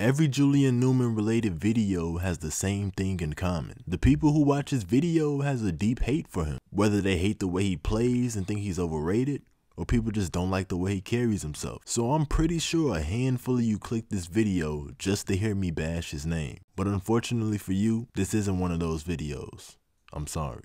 Every Julian Newman related video has the same thing in common. The people who watch his video has a deep hate for him, whether they hate the way he plays and think he's overrated, or people just don't like the way he carries himself. So I'm pretty sure a handful of you clicked this video just to hear me bash his name. But unfortunately for you, this isn't one of those videos. I'm sorry.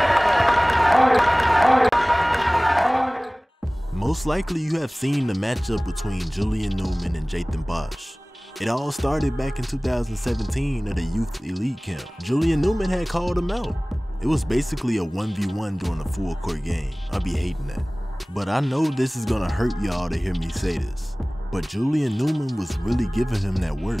Most likely you have seen the matchup between Julian Newman and Jaythan Bosch. It all started back in 2017 at a youth elite camp. Julian Newman had called him out. It was basically a 1v1 during a full court game. I'd be hating that. But I know this is gonna hurt y'all to hear me say this. But Julian Newman was really giving him that work.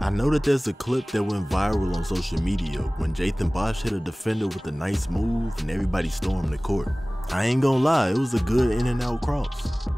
I know that there's a clip that went viral on social media when Jaythan Bosch hit a defender with a nice move and everybody stormed the court. I ain't gonna lie, it was a good in and out cross.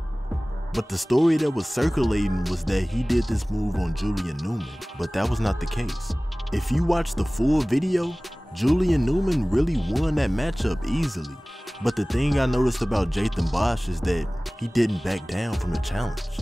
But the story that was circulating was that he did this move on Julian Newman, but that was not the case. If you watch the full video, Julian Newman really won that matchup easily. But the thing I noticed about Jaythan Bosch is that he didn't back down from the challenge.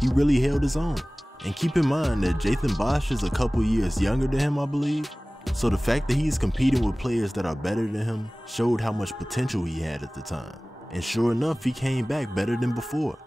He really held his own. And keep in mind that Jaythan Bosch is a couple years younger than him, I believe, so the fact that he's competing with players that are better than him showed how much potential he had at the time. And sure enough, he came back better than before.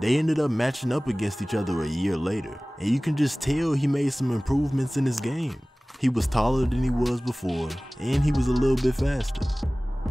They ended up matching up against each other a year later, and you can just tell he made some improvements in his game. He was taller than he was before, and he was a little bit faster.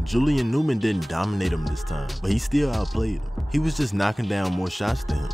Julian Newman didn't dominate him this time, but he still outplayed him. He was just knocking down more shots than him.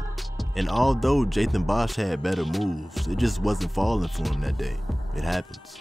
And although Jaythan Bosch had better moves, it just wasn't falling for him that day. It happens.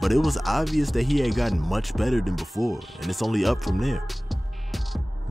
But it was obvious that he had gotten much better than before, and it's only up from there.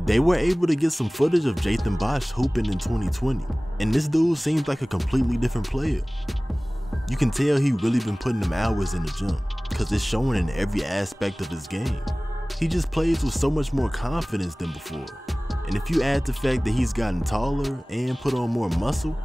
They were able to get some footage of Jaythan Bosch hooping in 2020, and this dude seems like a completely different player. You can tell he really been putting them hours in the gym, cause it's showing in every aspect of his game. He just plays with so much more confidence than before. And if you add the fact that he's gotten taller and put on more muscle,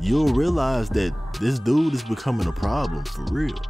you'll realize that this dude is becoming a problem for real.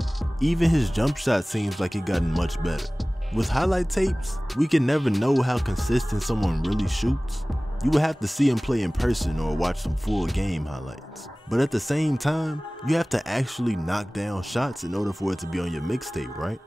Even his jump shot seems like it gotten much better. With highlight tapes, we can never know how consistent someone really shoots. You would have to see him play in person or watch some full game highlights. But at the same time, you have to actually knock down shots in order for it to be on your mixtape, right?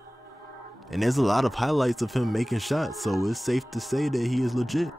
And there's a lot of highlights of him making shots, so it's safe to say that he is legit.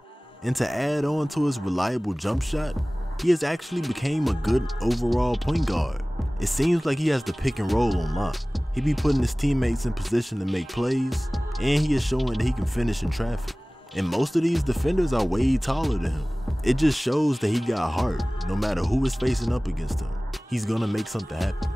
And to add on to his reliable jump shot, he has actually became a good overall point guard. It seems like he has the pick and roll on lock. He be putting his teammates in position to make plays, and he is showing that he can finish in traffic. And most of these defenders are way taller than him. It just shows that he got heart, no matter who is facing up against him. He's gonna make something happen.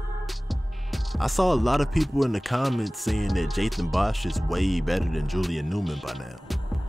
I saw a lot of people in the comments saying that Jaythan Bosch is way better than Julian Newman by now.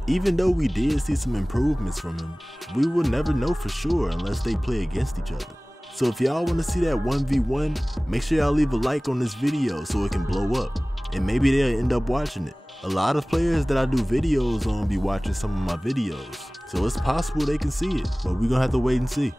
Even though we did see some improvements from him, we will never know for sure unless they play against each other. So if y'all want to see that 1v1, make sure y'all leave a like on this video so it can blow up. And maybe they'll end up watching it. A lot of players that I do videos on be watching some of my videos. So it's possible they can see it, but we're gonna have to wait and see.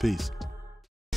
Peace.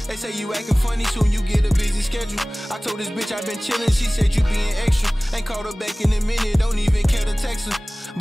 They say you acting funny soon you get a busy schedule. I told this bitch i been she said you being extra. Ain't called her back in a minute, don't even care to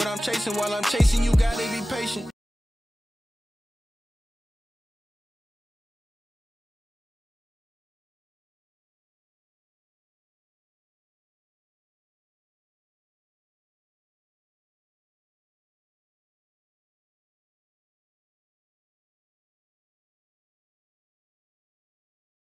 I'm chasing while I'm chasing, you gotta be patient.